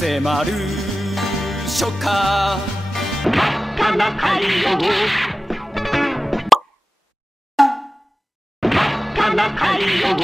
迫る。初夏。真っ赤な太陽真っ赤な太陽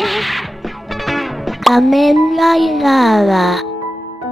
仮面ライダーは、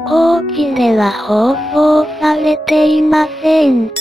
高知では放送されていません。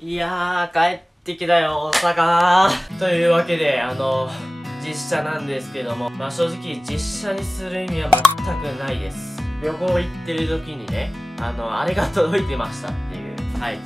いやー、帰ってきたよ、大阪。というわけで、あの、実写なんですけども、まあ正直実写にする意味は全くないです。旅行行ってる時にね、あの、あれが届いてましたっていう。はい。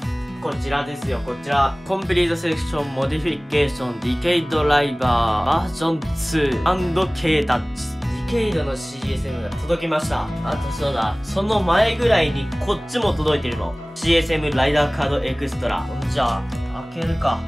こちらですよ、こちら。 Complete Selection Modification ディケイドライバーバージョン 2& ケータッチ。ディケイドの CSM が届きました。あとそうだ、その前ぐらいにこっちも届いてるの。CSM ライダーカード EXTRA。じゃあ、開けるか。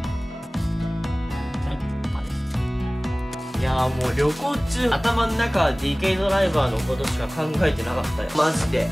いやーもう旅行中頭の中は DK ドライバーのことしか考えてなかったよ。マジで。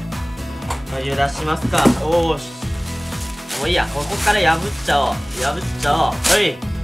まあ出しますかおーし。もういいや。ここから破っちゃおう。破っちゃおう。はい。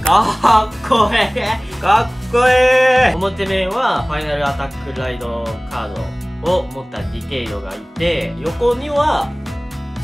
かっこええかっこええ表面はファイナルアタックライドカードを持ったディケイドがいて横には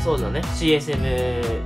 そうだね。CSM デ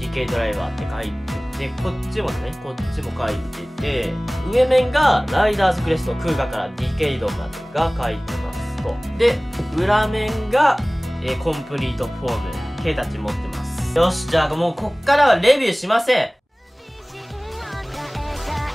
ィケイドライバーって書いてでこっちもねこっちも書いてて上面がライダーズクレスト空ガからディケイドまでが書いてますとで裏面が、えーコンプリートフォーム K たち持ってますよしじゃあもうこっからはレビューしません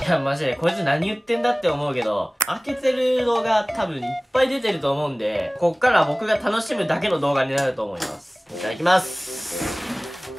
いや、マジで、こいつ何言ってんだって思うけど、開けてる動画多分いっぱい出てると思うんで、こっからは僕が楽しむだけの動画になると思います。いただきます。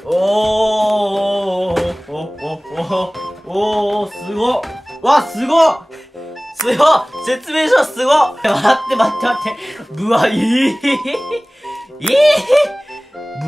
おーおおおすごっ。わ、すごっ。すごっ。説明書すごっ。待って待って待って。ぶわ、いい。いい。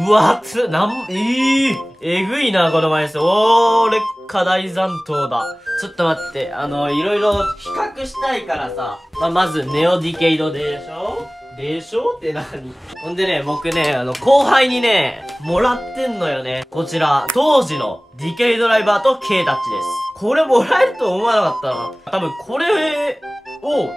分厚なん、いい。えぐいな、この枚数。おー、劣化大残党だ。ちょっと待って、あの、いろいろ比較したいからさ。まあ、まず、ネオディケイドでしょ。でしょ？って何？ほんでね、僕ね、あの、後輩にね、もらってんのよね。こちら、当時のディケイドライバーと K タッチです。これもらえると思わなかったな。多分、これを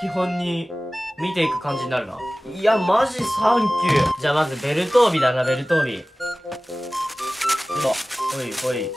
基本に見ていく感じになるな。いや、マジサンキュー。じゃあまずベルトービだな、ベルトービ。ほいほい。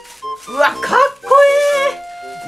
うわ、かっ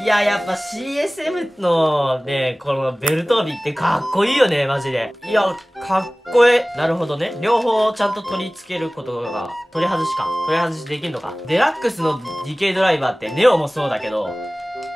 いや、やっぱ CSM のね、このベルトービってかっこいいよね、マジで。いや、かっこええ。なるほどね。両方ちゃんと取り付けることが、取り外しか。取り外しできんのか。デラックスのディケイドライバーってネオもそうだけど、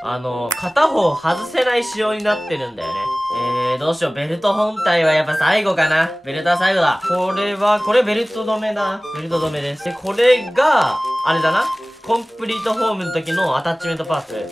あの、片方外せない仕様になってるんだよね。えー、どうしよう。ベルト本体はやっぱ最後かな。ベルトは最後だ。これは、これベルト止めだ。ベルト止めです。で、これが、あれだな。コンプリートフォームの時のアタッチメントパーツ。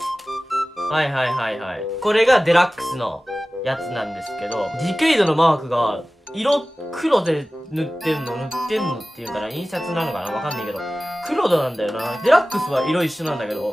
はいはいはいはい。これがデラックスのやつなんですけど、ディケイドのマークが、色黒で塗ってんの塗ってんのっていうから印刷なのかなわかんないけど、黒度なんだよな。デラックスは色一緒なんだけど、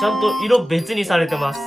ちゃんと色別にされてます。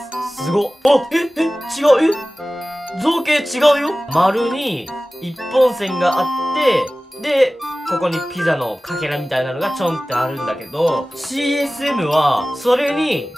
すごっ。あ、え、え、違う、え？造形違うよ？丸に一本線があって、で、ここにピザのかけらみたいなのがちょんってあるんだけど、CSM は、それに、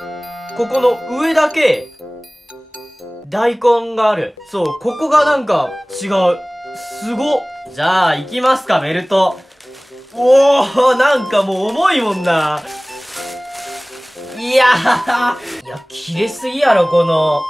ここの上だけ、大根がある。そう、ここがなんか違う。すご。じゃあ、行きますか、ベルト。おー、なんかもう重いもんな。いやー、いや、切れすぎやろ、この、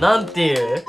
なんていう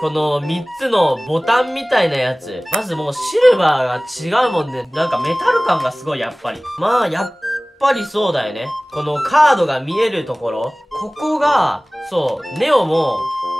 この3つのボタンみたいなやつ。まずもうシルバーが違うもんね。なんかメタル感がすごい、やっぱり。まあ、やっぱりそうだよね。このカードが見えるところ。ここが、そう、ネオも、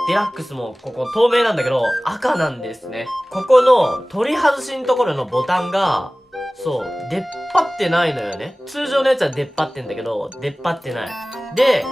デラックスもここ透明なんだけど、赤なんですね。ここの取り外しのところのボタンが、そう、出っ張ってないのよね。通常のやつは出っ張ってんだけど、出っ張ってない。で、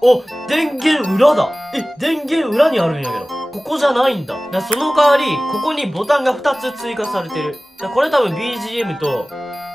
お、電源裏だえ、電源裏にあるんやけど。ここじゃないんだ。だその代わり、ここにボタンが2つ追加されてる。だこれ多分 BGM と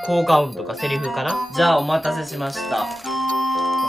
効果音とかセリフかな？じゃあお待たせしました。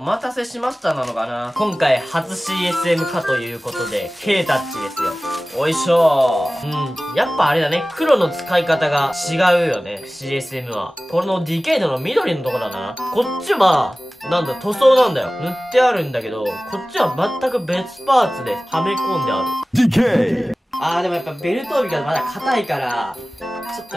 お待たせしましたなのかな？今回初 CSM 化ということで、K タッチですよ。おいしょー。うん。やっぱあれだね。黒の使い方が違うよね。CSM は。このディケイドの緑のところだな。こっちは、なんだ、塗装なんだよ。塗ってあるんだけど、こっちは全く別パーツではめ込んである。DK あーでもやっぱベルト帯がまだ硬いから、ちょっと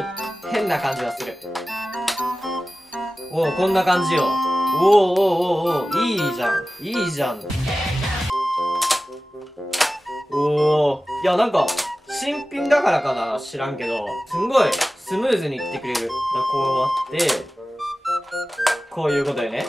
変な感じはする。おお、こんな感じよ。おおおおおいいじゃん。いいじゃん。おおいや、なんか、新品だからかな知らんけど、すんごいスムーズにいってくれる。だこうやって、こういうことでね。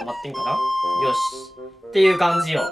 はまってんかなよし。っていう感じよ。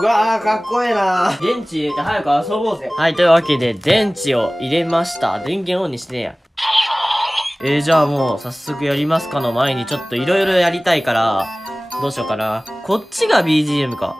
うわー、かっこええな電池入れて早く遊ぼうぜ。はい、というわけで、電池を入れました。電源オンにしてねえや。えー、じゃあもう、早速やりますかの前に、ちょっといろいろやりたいから、どうしようかな。こっちが BGM か。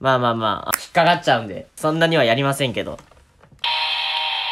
まあまあまあ、引っかかっちゃうんで、そんなにはやりませんけど。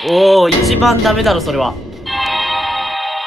おー、一番ダメだろ、それは。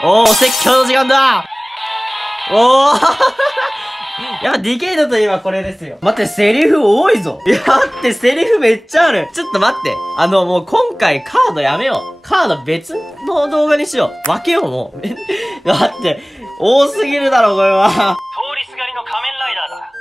おー、説教の時間だおー やっぱディケイドといえばこれですよ。待って、セリフ多いぞ。いや、待って、セリフめっちゃある。ちょっと待って。あの、もう今回カードやめよう。カード別の動画にしよう。分けよう、もう。待って、多すぎるだろ、これは。通りすがりの仮面ライダーだ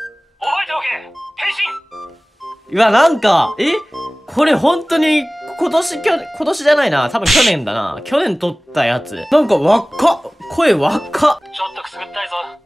覚えておけ変身うわ、なんか、え？これ本当に、今年、きょ、今年じゃないな。多分去年だな。去年撮ったやつ。なんか若っ。声若っ。ちょっとくすぐったいぞ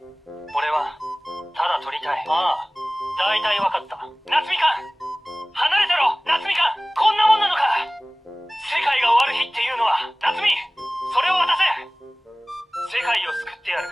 ただ撮りたい。ああ大体わかった。夏みかん離れてろ。夏みかんこんなもんなのか。世界が終わる日っていうのは夏みそれを渡せ。世界を救ってやる。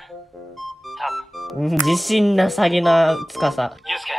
多分。うん自信なさげな司。ユウスケ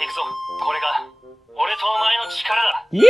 行くぞ。これが俺とお前の力だ。いや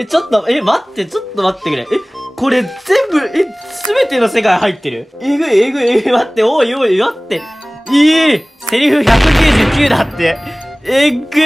え、ちょっと、え、待って、ちょっと待ってくれ。え、これ全部、え、すべての世界入ってる？えぐい、えぐい、えぐい、待って、おいおい、待って。ええセリフ199だって。えぐっ。オルフ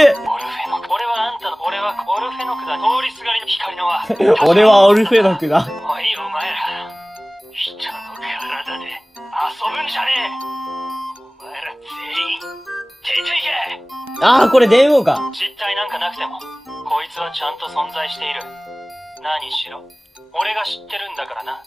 ェノク俺はあんたの俺はオルフェノクだ通りすがりの光の輪 俺はオルフェノクだ。おいお前ら人の体で遊ぶんじゃねえお前ら全員出ていけあー、これ電王か。実体なんかなくてもこいつはちゃんと存在している何しろ俺が知ってるんだからな。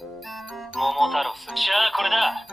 桃太郎すじゃあこれだ。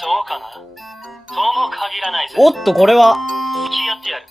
そうかな。とも限らないぜ。おっと、これは、付き合ってやる。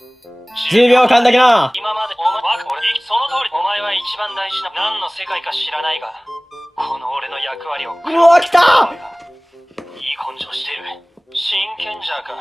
10秒間だけな。今までお前わ俺その通り。お前は一番大事な何の世界か知らないがこの俺の役割を。うわ来た！いい根性している。真剣じゃか。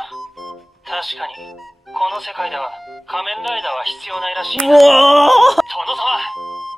確かに。この世界では仮面ライダーは必要ないらしい。うおー！殿様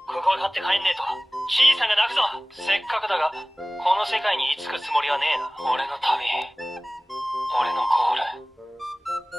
ここは買って帰んねえと小さが泣くぞせっかくだがこの世界に居つくつもりはねえな。俺の旅。俺のゴール。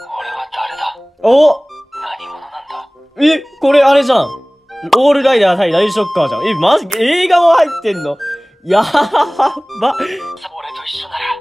俺は誰だ？お！何者なんだ？え、これあれじゃん。オールライダー対大ショッカーじゃん。え、マジ？映画も入ってんの？やば。俺と一緒なら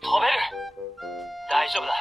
飛べる。大丈夫だ。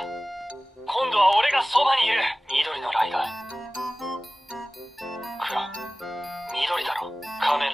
今度は俺がそばにいる。緑のライダー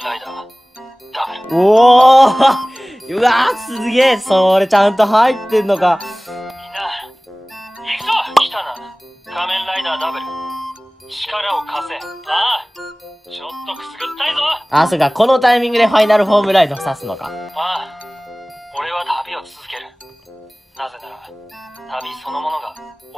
ライダーダブルおー。うわーすげえそれちゃんと入ってんのか。みんな行くぞ来たな。仮面ライダーダブル。力を貸せ。ああ。ちょっとくすぐったいぞ。あ、そうか、このタイミングでファイナルフォームライド刺すのか。ああ俺は旅を続ける。なぜなら旅そのものが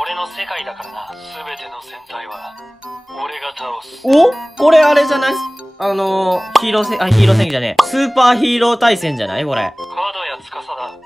俺の世界だからな。全ての戦隊は俺が倒す。お？これあれじゃない？あのー、ヒーロー戦、あ、ヒーロー戦記じゃねえ。スーパーヒーロー対戦じゃない？これ。カードや司だ。覚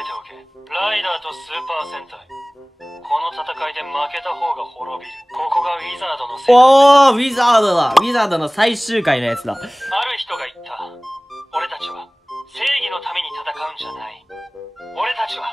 えておけ。ライダーとスーパー戦隊。この戦いで負けた方が滅びる。ここがウィザードの世界。おーウィザードだ。ウィザードの最終回のやつだ。ある人が言った。俺たちは正義のために戦うんじゃない。俺たちは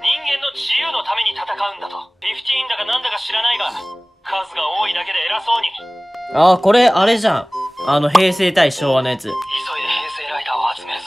人間の自由のために戦うんだと。15だかなんだか知らないが数が多いだけで偉そうに。あー、これあれじゃん。あの、平成対昭和のやつ。急いで平成ライダーを集めるぞ。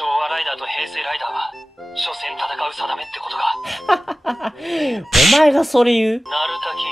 昭和ライダーと平成ライダーは所詮戦う定めってことか お前がそれ言う？ナルタキ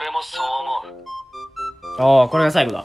俺もそう思う。ああ、これが最後だ。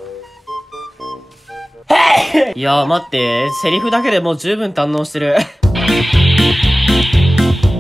いや待って、セリフだけでもう十分堪能してる。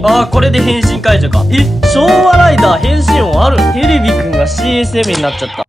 あー、これで変身解除か。え、昭和ライダー変身音ある？テレビくんが CSM になっちゃった。